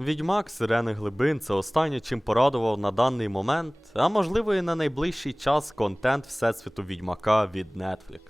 Відьмак Сирени Глибин це останнє, чим порадував на даний момент, а можливо і на найближчий час контент Всесвіту Відьмака від Netflix.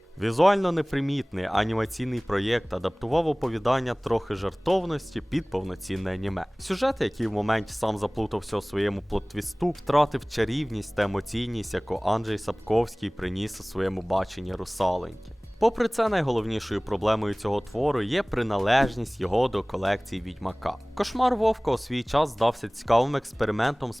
Візуально непримітний анімаційний проєкт адаптував оповідання трохи жартовності під повноцінне аніме. Сюжет, який в моменті сам заплутався у своєму плот-твісту, втратив чарівність та емоційність, яку Анджей Сапковський приніс у своєму баченні русаленьки. Попри це, найголовнішою проблемою цього твору є приналежність його до колекції відьмака. Кошмар Вовка у свій час здався цікавим експериментом з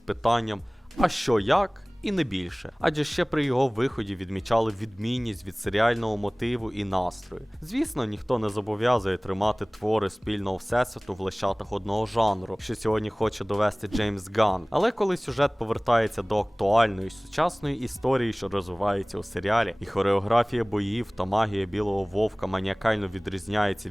питанням а що як? І не більше, адже ще при його виході відмічали відмінність від серіального мотиву і настрою. Звісно, ніхто не зобов'язує тримати твори спільного всесвіту в лещатах одного жанру, що сьогодні хоче довести Джеймс Ганн. Але коли сюжет повертається до актуальної сучасної історії, що розвивається у серіалі, і хореографія боїв та магія білого вовка маніакально відрізняється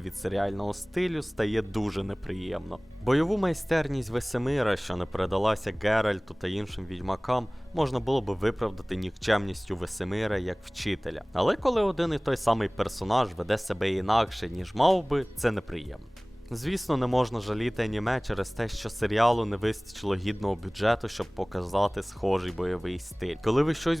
від серіального стилю, стає дуже неприємно. Бойову майстерність Весемира, що не передалася Геральту та іншим відьмакам, можна було би виправдати нікчемністю Весемира як вчителя. Але коли один і той самий персонаж веде себе інакше, ніж мав би, це неприємно. Звісно, не можна жаліти аніме через те, що серіалу не вистачило гідного бюджету, щоб показати схожий бойовий стиль. Коли ви щось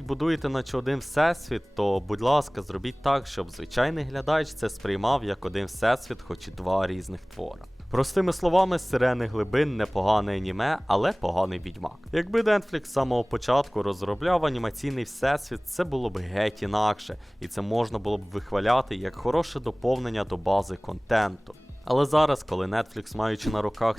будуєте наче один всесвіт, то будь ласка, зробіть так, щоб звичайний глядач це сприймав як один всесвіт, хоч і два різних твора. Простими словами, сирени глибин непогане аніме, але поганий відьмак. Якби Netflix з самого початку розробляв анімаційний всесвіт, це було б геть інакше, і це можна було б вихваляти як хороше доповнення до бази контенту. Але зараз, коли Netflix, маючи на руках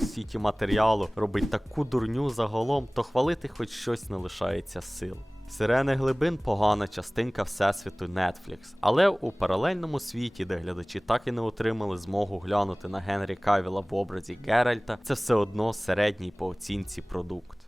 сіті матеріалу, робить таку дурню загалом, то хвалити хоч щось не лишається сил. Сирени глибин погана частинка всесвіту Netflix, але у паралельному світі, де глядачі так і не отримали змогу глянути на Генрі Кавіла в образі Геральта, це все одно середній по оцінці продукт.